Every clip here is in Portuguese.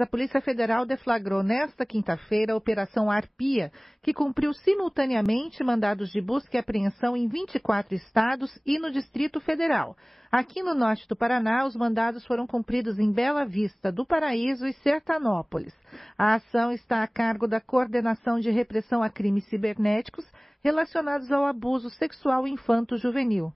a Polícia Federal deflagrou nesta quinta-feira a Operação Arpia, que cumpriu simultaneamente mandados de busca e apreensão em 24 estados e no Distrito Federal. Aqui no norte do Paraná, os mandados foram cumpridos em Bela Vista, do Paraíso e Sertanópolis. A ação está a cargo da Coordenação de Repressão a Crimes Cibernéticos relacionados ao abuso sexual infanto-juvenil.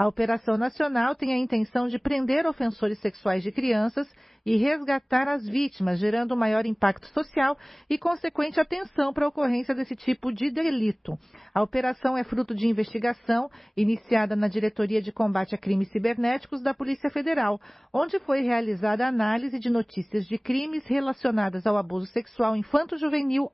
A Operação Nacional tem a intenção de prender ofensores sexuais de crianças e resgatar as vítimas, gerando maior impacto social e consequente atenção para a ocorrência desse tipo de delito. A operação é fruto de investigação iniciada na Diretoria de Combate a Crimes Cibernéticos da Polícia Federal, onde foi realizada análise de notícias de crimes relacionadas ao abuso sexual infanto-juvenil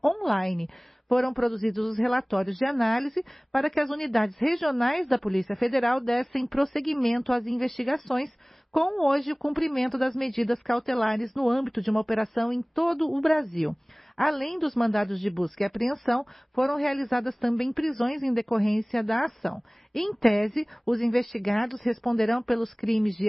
online foram produzidos os relatórios de análise para que as unidades regionais da Polícia Federal dessem prosseguimento às investigações, com hoje o cumprimento das medidas cautelares no âmbito de uma operação em todo o Brasil. Além dos mandados de busca e apreensão, foram realizadas também prisões em decorrência da ação. Em tese, os investigados responderão pelos crimes de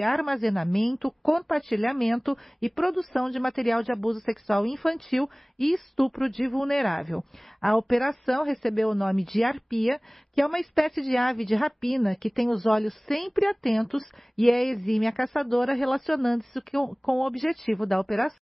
armazenamento, compartilhamento e produção de material de abuso sexual infantil e estupro de vulnerável. A operação recebeu o nome de Arpia, que é uma espécie de ave de rapina que tem os olhos sempre atentos e é exímia caçadora, relacionando-se com o objetivo da operação.